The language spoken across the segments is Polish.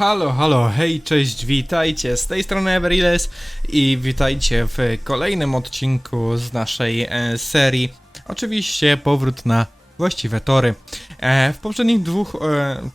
Halo, halo, hej, cześć, witajcie, z tej strony Everiles i witajcie w kolejnym odcinku z naszej e, serii. Oczywiście powrót na właściwe tory. E, w poprzednich dwóch, e,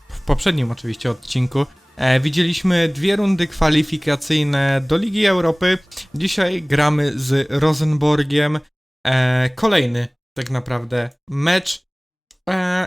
w poprzednim oczywiście odcinku e, widzieliśmy dwie rundy kwalifikacyjne do Ligi Europy. Dzisiaj gramy z Rosenborgiem. E, kolejny tak naprawdę mecz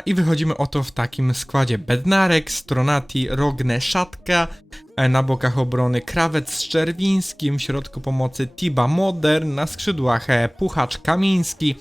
I wychodzimy oto w takim składzie. Bednarek, Stronati, Rogne, Szatka, e, na bokach obrony Krawec z Czerwińskim, w środku pomocy Tiba Modern, na skrzydłach e, Puchacz Kamiński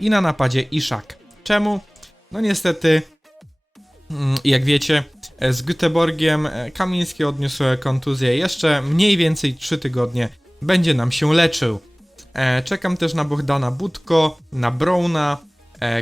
i na napadzie Iszak. Czemu? No niestety, mm, jak wiecie, e, z Göteborgiem Kamiński odniósł kontuzję jeszcze mniej więcej 3 tygodnie. Będzie nam się leczył. Czekam też na Bohdana Budko, na Browna,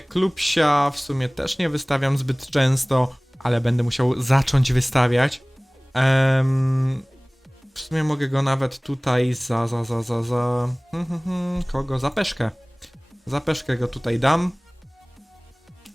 Klubsia w sumie też nie wystawiam zbyt często, ale będę musiał zacząć wystawiać. W sumie mogę go nawet tutaj za, za, za, za, za... hmm, hmm, hmm, Kogo? Za peszkę. Za peszkę go tutaj dam.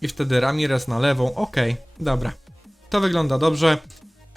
I wtedy Ramirez na lewą. Okej, dobra. To wygląda dobrze.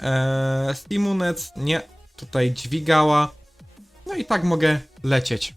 Eee, nie. Tutaj dźwigała. No i tak mogę lecieć.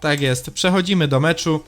Tak jest. Przechodzimy do meczu.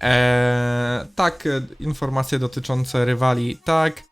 Eee, tak, e, informacje dotyczące rywali, tak.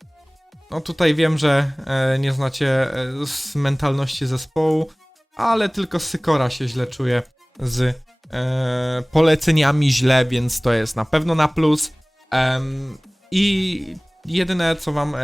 No tutaj wiem, że e, nie znacie e, z mentalności zespołu, ale tylko Sykora się źle czuje z e, poleceniami źle, więc to jest na pewno na plus. Em, I jedyne co wam e,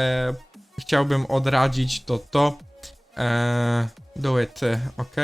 chciałbym odradzić to to e, do it, ok?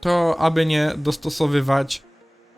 To aby nie dostosowywać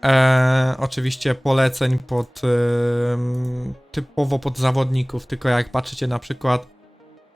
E, oczywiście poleceń pod em, typowo pod zawodników, tylko jak patrzycie na przykład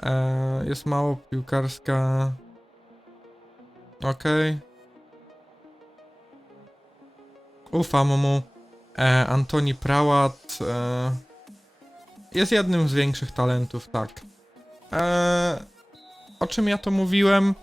e, jest mało piłkarska. Okej. Ufam mu. E, Antoni Prałat e, jest jednym z większych talentów, tak. E, o czym ja to mówiłem?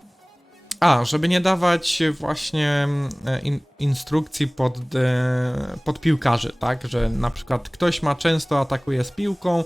A, żeby nie dawać właśnie mm, in, instrukcji pod, e, pod piłkarzy, tak? Że na przykład ktoś ma często atakuje z piłką,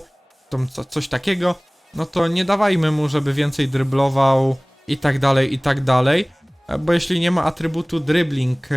to co, coś takiego, no to nie dawajmy mu, żeby więcej dryblował i tak dalej, i tak dalej. E, Bo jeśli nie ma atrybutu dribbling e,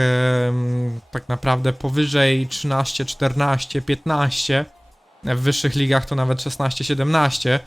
tak naprawdę powyżej 13, 14, 15, w wyższych ligach to nawet 16, 17,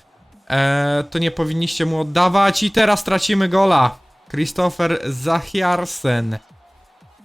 e, to nie powinniście mu oddawać i teraz tracimy gola. Christopher Zachiarsen.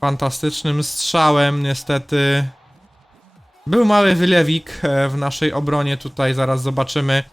Fantastycznym strzałem, niestety. Był mały wylewik e, w naszej obronie, tutaj zaraz zobaczymy.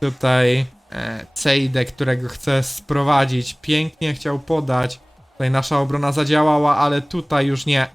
Tutaj e, Cejde, którego chce sprowadzić, pięknie chciał podać. Tutaj nasza obrona zadziałała, ale tutaj już nie.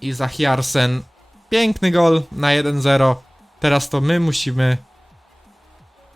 I Zachiarsen. Piękny gol na 1-0. Teraz to my musimy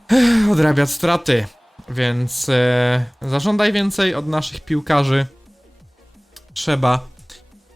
eh, odrabiać straty. Więc e, zażądaj więcej od naszych piłkarzy. Trzeba.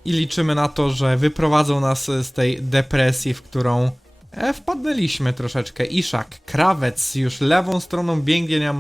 I liczymy na to, że wyprowadzą nas z tej depresji, w którą e, wpadnęliśmy troszeczkę. Iszak, Krawec już lewą stroną biegnie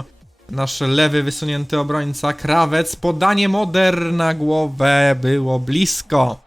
nasz lewy wysunięty obrońca. Krawec, podanie moder na głowę, było blisko.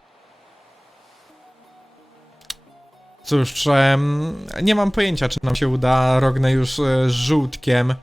Cóż, em, nie mam pojęcia, czy nam się uda Rogne już e, żółtkiem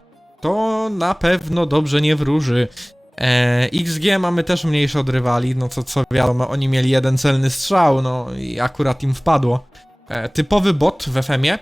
to na pewno dobrze nie wróży. E, XG mamy też mniejsze od rywali, no to co wiadomo, oni mieli jeden celny strzał, no i akurat im wpadło. E, typowy bot w FM-ie.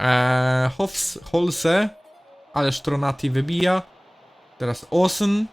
E, Hofs, Holse, ale Stronati wybija. Teraz Osen.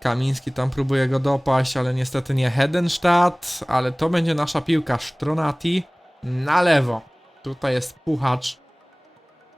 Kamiński tam próbuje go dopaść, ale niestety nie Hedenstadt, ale to będzie nasza piłka. Stronati na lewo. Tutaj jest Puchacz.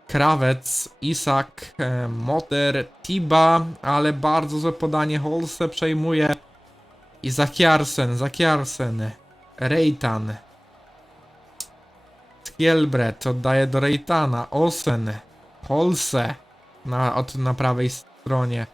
Krawec, Isak, e, Moter, Tiba, ale bardzo złe podanie. Holse przejmuje. I Zakiarsen, Zakiarsen, Reitan. Skielbret oddaje do Reitana. Osen, Holse na, od, na prawej stronie.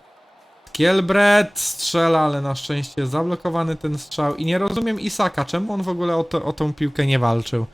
Skielbret strzela, ale na szczęście zablokowany ten strzał. I nie rozumiem Isaka, czemu on w ogóle o, to, o tą piłkę nie walczył.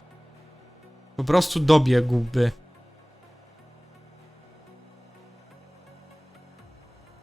Po prostu dobiegłby.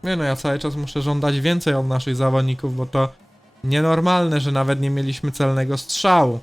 Nie no, ja cały czas muszę żądać więcej od naszych zawodników, bo to nienormalne, że nawet nie mieliśmy celnego strzału.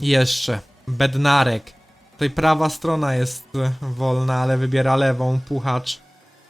Jeszcze. Bednarek. Tutaj prawa strona jest e, wolna, ale wybiera lewą. Puchacz.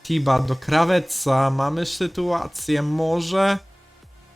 Tiba do Kraweca. Mamy sytuację. Może.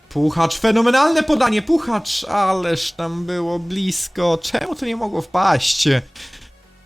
Puchacz. Fenomenalne podanie. Puchacz. Ależ tam było blisko. Czemu to nie mogło wpaść?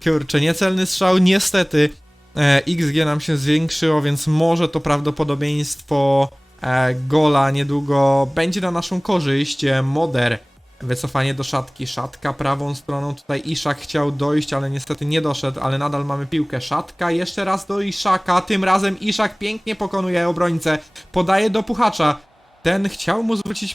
Kurczę, niecelny strzał. Niestety. E, XG nam się zwiększyło, więc może to prawdopodobieństwo e, gola niedługo będzie na naszą korzyść. E, Moder. Wycofanie do szatki. Szatka prawą stroną. Tutaj Iszak chciał dojść, ale niestety nie doszedł, ale nadal mamy piłkę. Szatka jeszcze raz do Iszaka. Tym razem Iszak pięknie pokonuje obrońcę. Podaje do Puchacza. Ten chciał mu zwrócić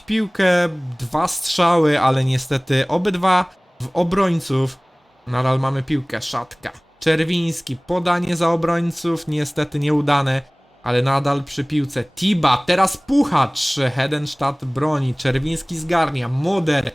piłkę. Dwa strzały, ale niestety obydwa w obrońców. Nadal mamy piłkę. Szatka. Czerwiński. Podanie za obrońców. Niestety nieudane. Ale nadal przy piłce. Tiba, teraz Puchacz. Hedenstadt broni. Czerwiński zgarnia. Moder.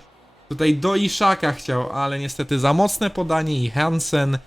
Tutaj do Iszaka chciał, ale niestety za mocne podanie i Hansen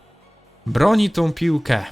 broni tą piłkę.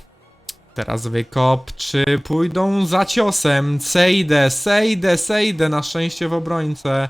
Teraz wykop, czy pójdą za ciosem? Sejdę, Sejdę, Sejdę, na szczęście w obrońcę.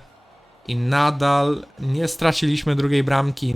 I nadal nie straciliśmy drugiej bramki.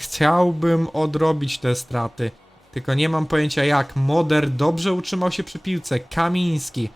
Chciałbym odrobić te straty. Tylko nie mam pojęcia jak. Moder dobrze utrzymał się przy piłce. Kamiński.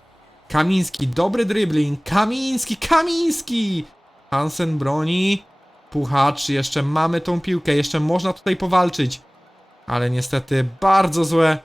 Kamiński, dobry dribbling. Kamiński, Kamiński! Hansen broni. Puchacz, jeszcze mamy tą piłkę. Jeszcze można tutaj powalczyć. Ale niestety bardzo złe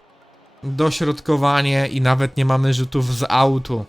dośrodkowanie i nawet nie mamy rzutów z autu.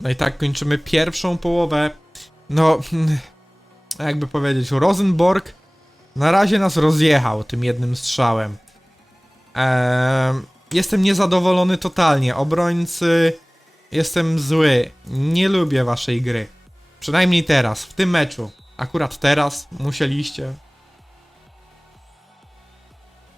No i tak kończymy pierwszą połowę. No, jakby powiedzieć, Rosenborg na razie nas rozjechał tym jednym strzałem. Eee, jestem niezadowolony totalnie. Obrońcy, jestem zły. Nie lubię waszej gry. Przynajmniej teraz, w tym meczu. Akurat teraz musieliście.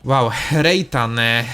Wow, Rejtan. e.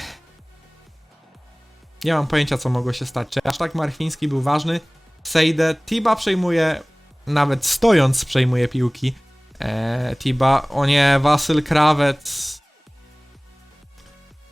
Nie mam pojęcia, co mogło się stać. Czy aż tak Marchiński był ważny? Sejdę. Tiba przejmuje, nawet stojąc przejmuje piłki. Eee, Tiba, o nie, Wasyl Krawec.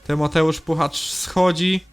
Tymoteusz Puchacz schodzi.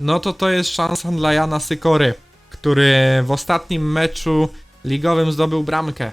No to to jest szansa dla Jana Sykory, który w ostatnim meczu ligowym zdobył bramkę.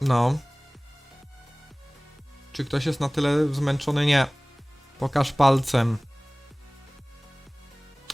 No. Czy ktoś jest na tyle zmęczony? Nie. Pokaż palcem.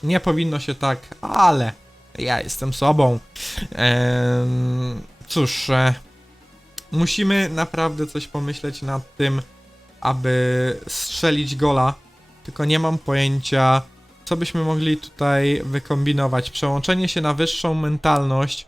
Nie powinno się tak, ale ja jestem sobą. Cóż, e, musimy naprawdę coś pomyśleć nad tym, aby strzelić gola. Tylko nie mam pojęcia, co byśmy mogli tutaj wykombinować. Przełączenie się na wyższą mentalność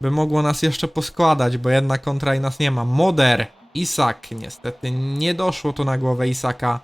by mogło nas jeszcze poskładać, bo jedna kontra i nas nie ma. Moder, Isak, niestety nie doszło to na głowę Isaka.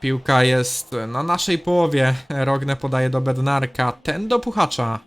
Piłka jest na naszej połowie. Rogne podaje do Bednarka, ten do Puchacza.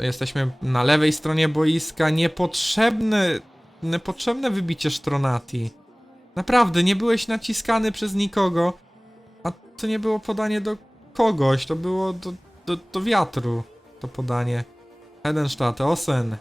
Jesteśmy- na lewej stronie boiska. Niepotrzebne, niepotrzebne wybicie Stronati. Naprawdę, nie byłeś naciskany przez nikogo. A to nie było podanie do kogoś, to było do, do, do wiatru. To podanie. Hedenstadt, Osen.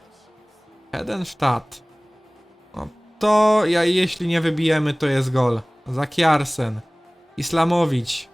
Hedenstadt. No to ja, jeśli nie wybijemy, to jest gol. Zakiarsen. Islamowicz.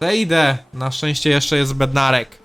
Zejdę. Na szczęście jeszcze jest Bednarek.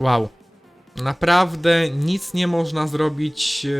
Wow. Naprawdę nic nie można zrobić ee,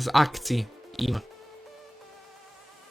z akcji im.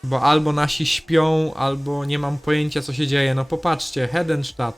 Bo albo nasi śpią, albo nie mam pojęcia co się dzieje. No popatrzcie, Hedenstadt.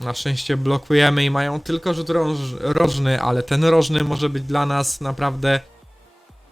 Na szczęście blokujemy i mają tylko rzut roż, rożny, ale ten rożny może być dla nas naprawdę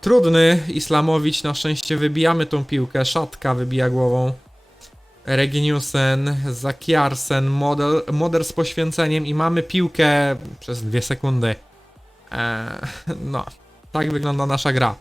trudny. Islamowicz na szczęście wybijamy tą piłkę. Szatka wybija głową. Reginiusen, Zakiarsen, model, model z poświęceniem i mamy piłkę przez dwie sekundy. Eee, no, tak wygląda nasza gra.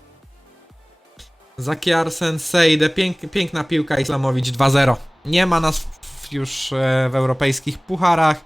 Zakiarsen, Sejde, pięk, piękna piłka, Islamowicz 2-0. Nie ma nas w, już e, w europejskich pucharach.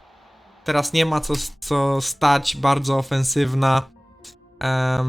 Teraz nie ma co, co stać, bardzo ofensywna. Em,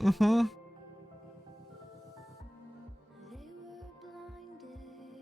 mhm.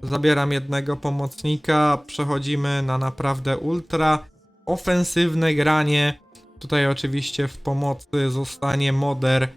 Zabieram jednego pomocnika, przechodzimy na naprawdę ultra ofensywne granie. Tutaj oczywiście w pomocy zostanie Moder,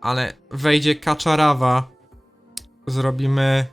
ale wejdzie Kaczarawa. Zrobimy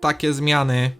takie zmiany.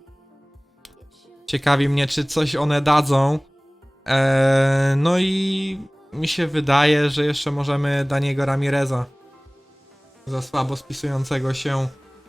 Ciekawi mnie, czy coś one dadzą. Eee, no i mi się wydaje, że jeszcze możemy Daniego Ramireza za słabo spisującego się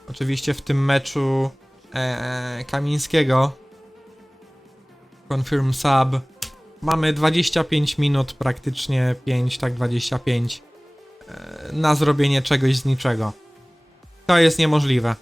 oczywiście w tym meczu e, Kamińskiego. Confirm sub. Mamy 25 minut, praktycznie 5, tak 25 e, na zrobienie czegoś z niczego. To jest niemożliwe.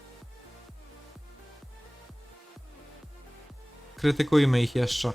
Krytykujmy ich jeszcze.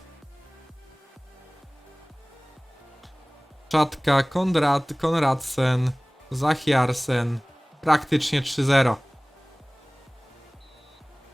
Czatka, Konrad, Konradsen, Zachiarsen. Praktycznie 3-0.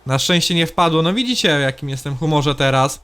Na szczęście nie wpadło. No widzicie, w jakim jestem humorze teraz.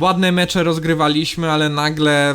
Ładne mecze rozgrywaliśmy, ale nagle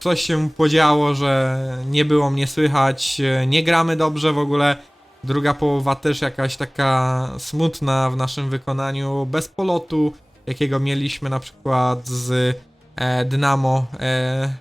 coś się podziało, że nie było mnie słychać. Nie gramy dobrze w ogóle. Druga połowa też jakaś taka smutna w naszym wykonaniu, bez polotu, jakiego mieliśmy na przykład z e, Dynamo e,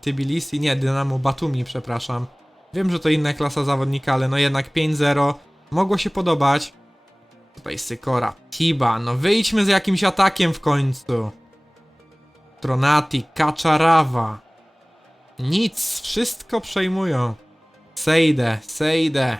Tbilisi, nie, Dynamo Batumi, przepraszam. Wiem, że to inna klasa zawodnika, ale no jednak 5-0 mogło się podobać. Tutaj Sykora, Tiba, no wyjdźmy z jakimś atakiem w końcu. Tronati, Kaczarawa. Nic, wszystko przejmują. Sejdę, Sejdę.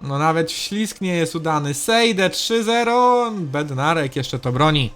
No nawet ślisk nie jest udany. Sejdę 3-0. Bednarek jeszcze to broni.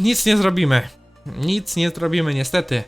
Nic nie zrobimy. Nic nie zrobimy niestety.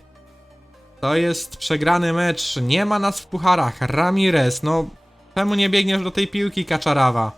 To jest przegrany mecz. Nie ma nas w pucharach. Ramirez, no czemu nie biegniesz do tej piłki Kaczarawa?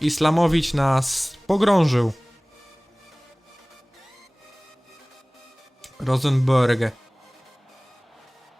Islamowicz nas pogrążył. Rosenberg.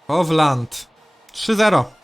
Hovland. 3-0.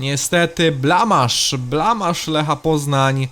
Niestety blamasz, blamasz Lecha Poznań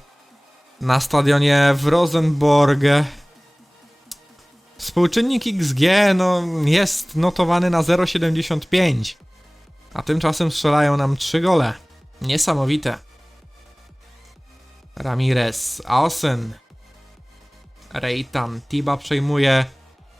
na stadionie w Rosenborg. Współczynnik XG no, jest notowany na 0,75. A tymczasem strzelają nam 3 gole. Niesamowite. Ramirez, Ausen, Reitan, Tiba przejmuje.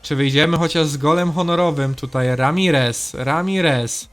Czy wyjdziemy chociaż z golem honorowym? Tutaj Ramirez, Ramirez.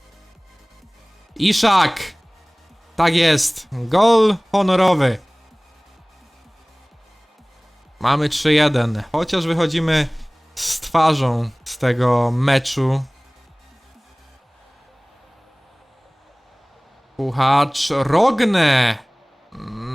Iszak! Tak jest. Gol honorowy. Mamy 3-1. Chociaż wychodzimy z twarzą z tego meczu. Puchacz Rogne.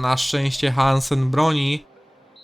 Na szczęście Hansen broni.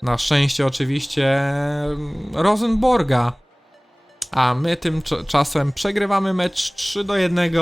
Na szczęście oczywiście mm, Rosenborga. A my tymczasem przegrywamy mecz 3 do 1.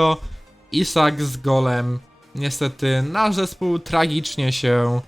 Isak z golem. Niestety nasz zespół tragicznie się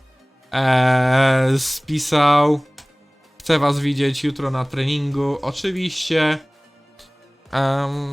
ee, spisał. Chcę was widzieć jutro na treningu. Oczywiście.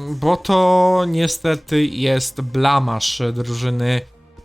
Bo to niestety jest blamasz drużyny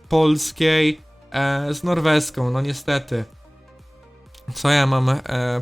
polskiej e, z norweską. No niestety. Co ja mam e,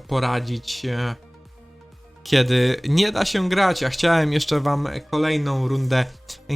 poradzić, e, kiedy nie da się grać? Ja chciałem jeszcze wam kolejną rundę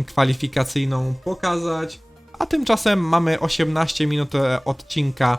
kwalifikacyjną pokazać, a tymczasem mamy 18 minut e, odcinka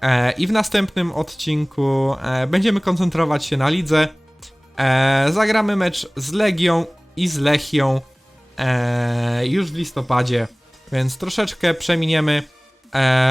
e, i w następnym odcinku e, będziemy koncentrować się na lidze. Zagramy mecz z Legią i z Lechią już w listopadzie, więc troszeczkę przeminiemy,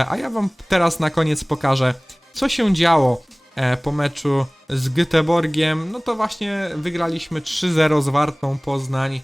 a ja wam teraz na koniec pokażę co się działo po meczu z Göteborgiem, no to właśnie wygraliśmy 3-0 z Wartą Poznań,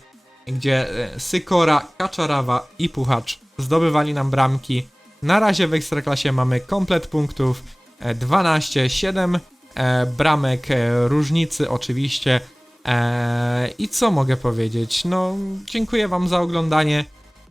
gdzie Sykora, Kaczarawa i Puchacz zdobywali nam bramki. Na razie w Ekstraklasie mamy komplet punktów, e, 12, 7 e, bramek e, różnicy oczywiście. E, I co mogę powiedzieć? No, dziękuję Wam za oglądanie.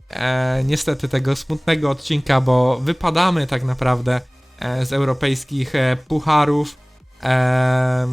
E, niestety tego smutnego odcinka, bo wypadamy tak naprawdę e, z europejskich e, pucharów. E,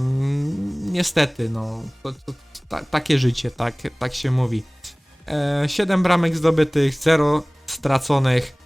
niestety, no, to, to, ta, takie życie, tak, tak się mówi. E, 7 bramek zdobytych, 0 straconych,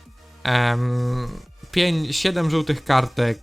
em, 5, 7 żółtych kartek,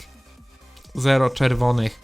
0 czerwonych.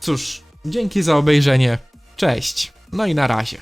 Cóż, dzięki za obejrzenie. Cześć. No i na razie.